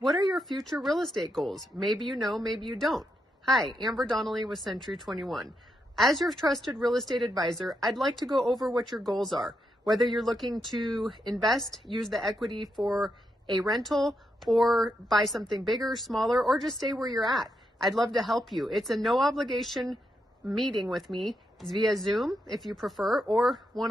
What are your future real estate goals? Maybe you know, maybe you don't. Hi, Amber Donnelly with Century 21. As your trusted real estate advisor, I'd like to go over what your goals are. Whether you're looking to invest, use the equity for a rental, or buy something bigger, smaller, or just stay where you're at. I'd love to help you. It's a no obligation meeting with me via Zoom if you prefer, or one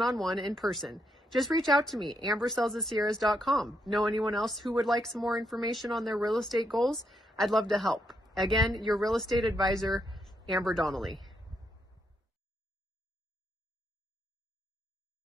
on one in person. Just reach out to me, ambersellsthesierras.com. Know anyone else who would like some more information on their real estate goals? I'd love to help. Again, your real estate advisor, Amber Donnelly.